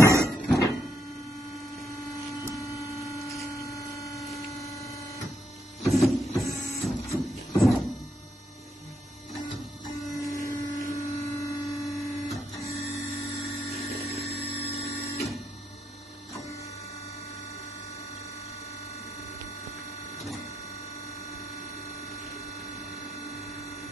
you